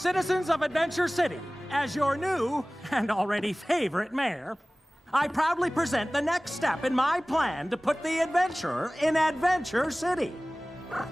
Citizens of Adventure City, as your new and already favorite mayor, I proudly present the next step in my plan to put the adventurer in Adventure City. The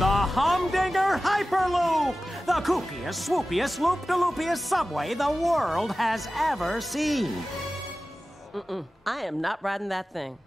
Humdinger Hyperloop! The kookiest, swoopiest, loop-de-loopiest subway the world has ever seen. I am not riding that thing.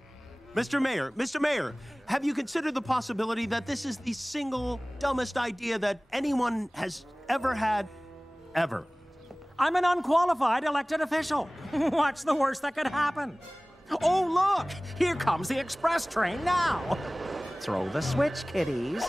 Mr. Mayor, Mr. Mayor, have you considered the possibility that this is the single dumbest idea that anyone has ever had, ever? I'm an unqualified elected official. What's the worst that could happen? Oh, look! Here comes the express train now. Throw the switch, kiddies.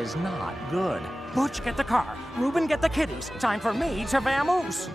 Is not good. Butch, get the car. Reuben, get the kiddies. Time for me to vamoose.